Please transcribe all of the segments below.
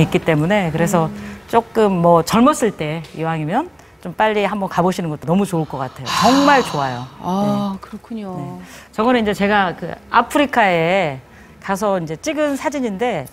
있기 때문에 그래서 조금 뭐 젊었을 때 이왕이면 좀 빨리 한번 가보시는 것도 너무 좋을 것 같아요. 정말 좋아요. 아, 그렇군요. 저거는 이제 제가 그 아프리카에 가서 이제 찍은 사진인데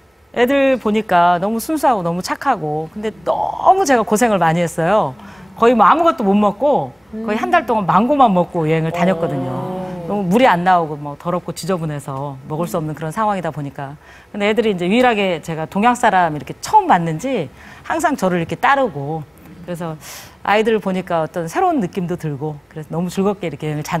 애들 보니까 너무 순수하고 너무 착하고 근데 너무 제가 고생을 많이 했어요. 거의 뭐 아무것도 못 먹고 거의 한 달 동안 망고만 먹고 여행을 다녔거든요. 너무 물이 안 나오고 뭐 더럽고 지저분해서 먹을 수 없는 그런 상황이다 보니까 근데 애들이 이제 유일하게 제가 동양 사람 이렇게 처음 봤는지 항상 저를 이렇게 따르고 그래서 아이들을 보니까 어떤 새로운 느낌도 들고 그래서 너무 즐겁게 이렇게 여행을 잘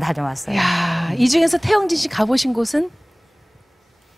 다녀왔어요. 야, 이 중에서 태영진 씨 가보신 곳은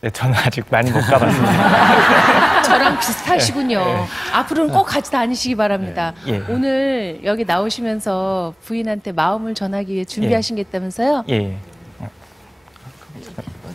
네, 저는 아직 많이 못 가봤습니다. 저랑 비슷하시군요. 앞으로는 꼭 같이 다니시기 바랍니다. 예. 오늘 여기 나오시면서 부인한테 마음을 전하기 위해 준비하신 게 있다면서요? 예.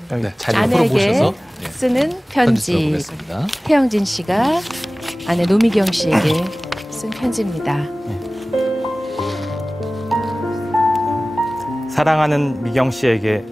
네, 아내에게 모셔서 예, 쓰는 편지. 태영진 씨가 아내 노미경 씨에게 쓴 편지입니다. 사랑하는 미경 씨에게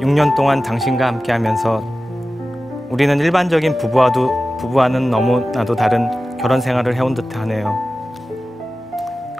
6년 동안 당신과 함께하면서 우리는 일반적인 부부와도 부부와는 너무나도 다른 결혼 생활을 해온 듯하네요.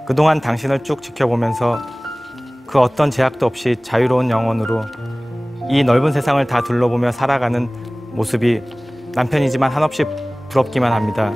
그동안 당신을 쭉 지켜보면서 그 어떤 제약도 없이 자유로운 영혼으로 이 넓은 세상을 다 둘러보며 살아가는 모습이 남편이지만 한없이 부럽기만 합니다.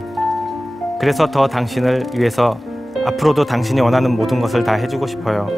그래서 더 당신을 위해서 앞으로도 당신이 원하는 모든 것을 다 해주고 싶어요.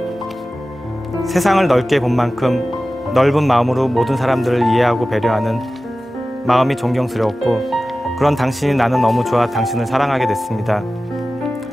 세상을 넓게 본 만큼 넓은 마음으로 모든 사람들을 이해하고 배려하는 마음이 존경스러웠고 그런 당신이 나는 너무 좋아 당신을 사랑하게 됐습니다.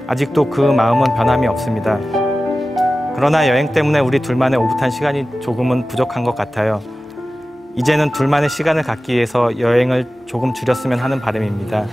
아직도 그 마음은 변함이 없습니다. 그러나 여행 때문에 우리 둘만의 오붓한 시간이 조금은 부족한 것 같아요. 이제는 둘만의 시간을 갖기 위해서 여행을 조금 줄였으면 하는 바람입니다.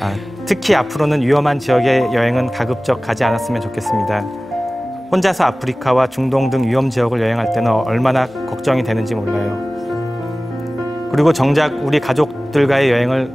아, 특히 앞으로는 위험한 지역의 여행은 가급적 가지 않았으면 좋겠습니다. 혼자서 아프리카와 중동 등 위험 지역을 여행할 때는 얼마나 걱정이 되는지 몰라요. 그리고 정작 우리 가족들과의 여행을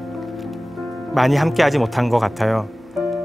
많이 함께하지 못한 것 같아요.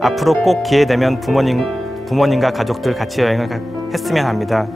앞으로 꼭 기회 되면 부모님 부모님과 가족들 같이 여행을 가- 했으면 합니다.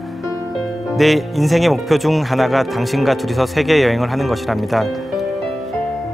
내 인생의 목표 중 하나가 당신과 둘이서 세계 여행을 하는 것이랍니다.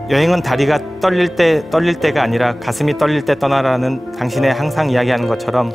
여행은 다리가 떨릴 때 떨릴 때가 아니라 가슴이 떨릴 때 떠나라는 당신의 항상 이야기하는 것처럼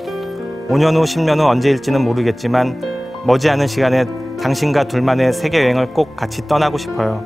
5년 후, 10년 후 언제일지는 모르겠지만 머지않은 시간에 당신과 둘만의 세계 여행을 꼭 같이 떠나고 싶어요.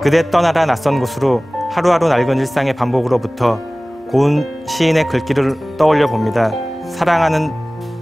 그대 떠나라 낯선 곳으로 하루하루 낡은 일상의 반복으로부터 고운 시인의 글귀를 떠올려 봅니다. 사랑하는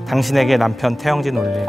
당신에게 남편 태영진 올림.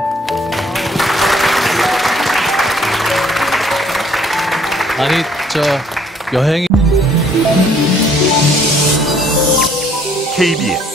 아니 저 여행이 KBS